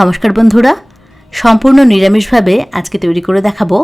নমস্কার বন্ধুরা। সম্পূর্ণ নিরামিষভাবে আজকে তৈরি করে দেখাবো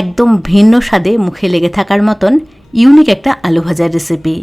একদম ভিন্ন স্বাদে মুখে লেগে থাকার মতন ইউনিক একটা আলু ভাজার রেসিপি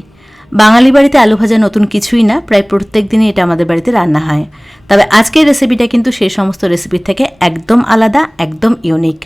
বাঙালি বাড়িতে আলু ভাজা নতুন কিছুই না, প্রায় প্রত্যেক দিনই এটা আমাদের বাড়িতে রান্না হয়। তবে আজকের রেসিপিটা কিন্তু সেই সমস্ত রেসিপির থেকে একদম আলাদা, একদম ইউনিক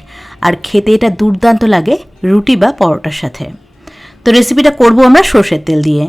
আর খেতে এটা দুর্দান্ত লাগে রুটি বা পরোটার সাথে। তো রেসিপিটা করব আমরা সর্ষের তেল দিয়ে।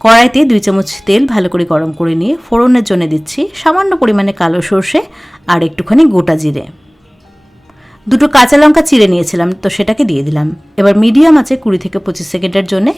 কড়াইতে দুই চামচ তেল ভালো করে গরম করে নিয়ে ফোড়নের জন্য দিচ্ছি সামান্য পরিমাণে কালো সর্ষে আর একটুখানি গোটা জিরে। দুটো কাঁচা লঙ্কা চিড়ে নিয়েছিলাম, তো সেটাকে দিয়ে দিলাম। এবার মিডিয়াম আছে কুড়ি থেকে পঁচিশ সেকেন্ডের জন্য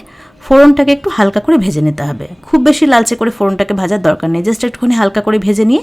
ফোড়নটাকে একটু হালকা করে ভেজে নিতে হবে। খুব বেশি লালচে করে ফোড়নটাকে ভাজার দরকার নেই, জাস্ট একটুখানি হালকা করে ভেজে নিয়ে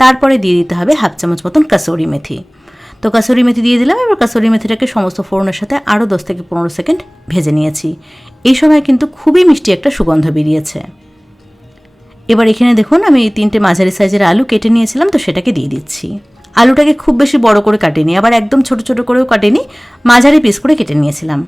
তারপরে দিয়ে দিতে হবে হাফ চামচ মতন কাসৌরি মেথি। তো কাসুরি মেথি দিয়ে দিলাম, এবার কাসুরি মেথিটাকে সমস্ত ফোড়নের সাথে আরও দশ থেকে পনেরো সেকেন্ড ভেজে নিয়েছি। এই সময় কিন্তু খুবই মিষ্টি একটা সুগন্ধ বেরিয়েছে। এবার এখানে দেখুন, আমি এই তিনটে মাঝারি সাইজের আলু কেটে নিয়েছিলাম, তো সেটাকে দিয়ে দিচ্ছি। আলুটাকে খুব বেশি বড় করে কাটিনি, আবার একদম ছোট ছোট করেও কাটিনি, মাঝারি পিস করে কেটে নিয়েছিলাম।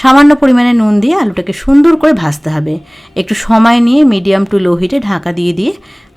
সামান্য পরিমাণে নুন দিয়ে আলুটাকে সুন্দর করে ভাজতে হবে। একটু সময় নিয়ে মিডিয়াম টু লো হিটে ঢাকা দিয়ে দিয়ে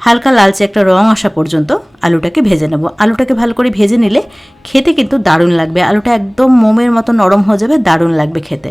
হালকা লালচে একটা রং আসা পর্যন্ত আলুটাকে ভেজে নেব। আলুটাকে ভালো করে ভেজে নিলে খেতে কিন্তু দারুণ লাগবে। আলুটা একদম মোমের মতো নরম হয়ে যাবে, দারুণ লাগবে খেতে।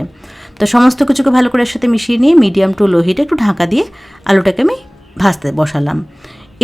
তো সমস্ত কিছুকে ভালো করে সাথে মিশিয়ে নিয়ে মিডিয়াম টু লো হিটে একটু ঢাকা দিয়ে আলুটাকে আমি ভাজতে বসালাম।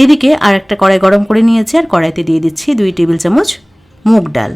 এদিকে আর একটা কড়াই গরম করে নিয়েছি আর কড়াইতে দিয়ে দিচ্ছি দুই টেবিল চামচ মুগ ডাল।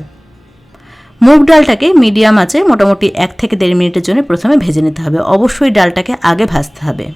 মুগ ডালটাকে মিডিয়াম আছে মোটামুটি এক থেকে দেড় মিনিটের জন্য প্রথমে ভেজে নিতে হবে। অবশ্যই ডালটাকে আগে ভাজতে হবে।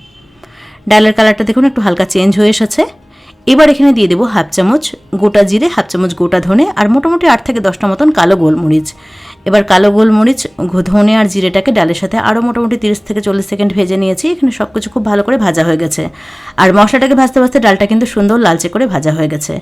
ডালের কালারটা দেখুন, একটু হালকা চেঞ্জ হয়ে এসেছে। এবার এখানে দিয়ে দেবো হাফ চামচ গোটা জিরে, হাফ চামচ গোটা ধনে আর মোটামুটি আট থেকে দশটা মতন কালো গোলমরিচ। এবার কালো গোলমরিচ ধনে আর জিরেটাকে ডালের সাথে আরও মোটামুটি তিরিশ থেকে চল্লিশ সেকেন্ড ভেজে নিয়েছি। এখানে সব কিছু খুব ভালো করে ভাজা হয়ে গেছে। আর মশলাটাকে ভাজতে ভাজতে ডালটা কিন্তু সুন্দর লালচে করে ভাজা হয়ে গেছে।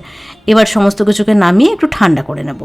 এবার সমস্ত কিছুকে নামিয়ে একটু ঠান্ডা করে নেব।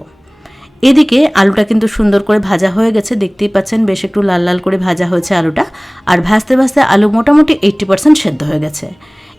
এদিকে আলুটা কিন্তু সুন্দর করে ভাজা হয়ে গেছে। দেখতেই পাচ্ছেন বেশ একটু লাল লাল করে ভাজা হয়েছে আলুটা। আর ভাজতে ভাজতে আলু মোটামুটি এইট্টি পার্সেন্ট সেদ্ধ হয়ে গেছে।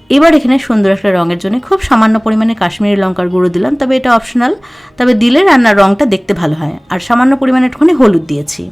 এবার এখানে সুন্দর একটা রঙের জন্য খুব সামান্য পরিমাণে কাশ্মীরি লঙ্কার গুঁড়ো দিলাম, তবে এটা অপশনাল তবে দিলে রান্নার রঙটা দেখতে ভালো হয়। আর সামান্য পরিমাণে একটুখানি হলুদ দিয়েছি।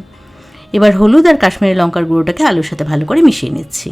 এবার হলুদ আর কাশ্মীরি লঙ্কার গুঁড়োটাকে আলুর সাথে ভালো করে মিশিয়ে নিচ্ছি।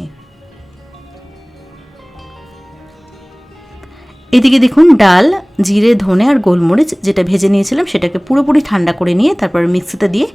এদিকে দেখুন, ডাল জিরে, ধনে আর গোলমরিচ যেটা ভেজে নিয়েছিলাম সেটাকে পুরোপুরি ঠান্ডা করে নিয়ে তারপর মিক্সিতে দিয়ে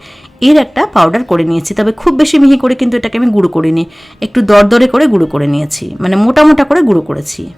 এর একটা পাউডার করে নিয়েছি। তবে খুব বেশি মিহি করে কিন্তু এটাকে আমি গুঁড়ো করিনি। একটু দরদরে করে গুঁড়ো করে নিয়েছি। মানে মোটা মোটা করে গুঁড়ো করেছি।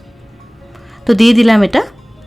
তো দিয়ে দিলাম এটা।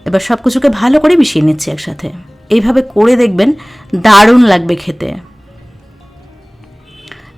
এবার সব কিছুকে ভালো করে মিশিয়ে নিচ্ছি একসাথে। এইভাবে করে দেখবেন দারুণ লাগবে খেতে।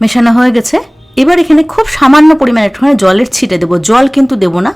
মেশানো হয়ে গেছে। এবার এখানে খুব সামান্য পরিমাণে একটুখানি জলের ছিটে দেবো। জল কিন্তু দেবো না।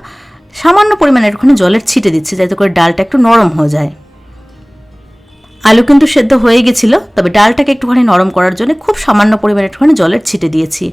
সামান্য পরিমাণে একটুখানি জলের ছিটে দিচ্ছি, যাতে করে ডালটা একটু নরম হয়ে যায়। আলু কিন্তু সেদ্ধ হয়ে গেছিল, তবে ডালটাকে একটুখানি নরম করার জন্য খুব সামান্য পরিমাণে একটুখানি জলের ছিটে দিয়েছি।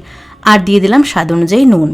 আর দিয়ে দিলাম স্বাদ অনুযায়ী নুন।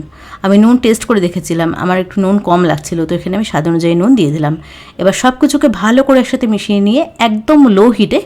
আমি নুন টেস্ট করে দেখেছিলাম, আমার একটু নুন কম লাগছিল, তো এখানে আমি স্বাদ অনুযায়ী নুন দিয়ে দিলাম। এবার সব কিছুকে ভালো করে একসাথে মিশিয়ে নিয়ে একদম লো হিটে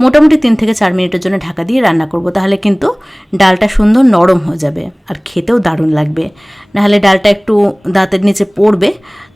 মোটামুটি তিন থেকে চার মিনিটের জন্য ঢাকা দিয়ে রান্না করব, তাহলে কিন্তু ডালটা সুন্দর নরম হয়ে যাবে আর খেতেও দারুণ লাগবে। নাহলে ডালটা একটু দাঁতের নিচে পড়বে,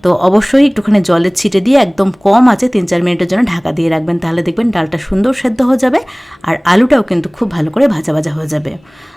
তো অবশ্যই একটুখানি জলের ছিটে দিয়ে একদম কম আছে তিন চার মিনিটের জন্য ঢাকা দিয়ে রাখবেন, তাহলে দেখবেন ডালটা সুন্দর সেদ্ধ হয়ে যাবে আর আলুটাও কিন্তু খুব ভালো করে ভাজা ভাজা হয়ে যাবে।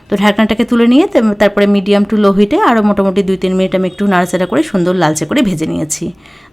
তো ঢাকনাটাকে তুলে নিয়ে তারপরে মিডিয়াম টু লো হিটে আরও মোটামুটি দুই তিন মিনিট আমি একটু নাড়াচাড়া করে সুন্দর লালচে করে ভেজে নিয়েছি।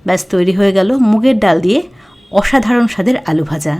ব্যাস, তৈরি হয়ে গেল মুগের ডাল দিয়ে অসাধারণ স্বাদের আলু ভাজা।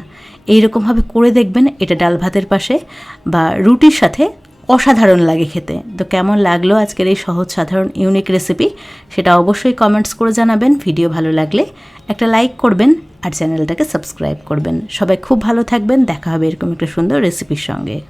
এইরকমভাবে করে দেখবেন এটা ডাল ভাতের পাশে বা রুটির সাথে অসাধারণ লাগে খেতে। তো কেমন লাগল আজকের এই সহজ, সাধারণ ইউনিক রেসিপি সেটা অবশ্যই কমেন্টস করে জানাবেন। ভিডিও ভালো লাগলে একটা লাইক করবেন আর চ্যানেলটাকে সাবস্ক্রাইব করবেন। সবাই খুব ভালো থাকবেন। দেখা হবে এরকম একটা সুন্দর রেসিপির সঙ্গে।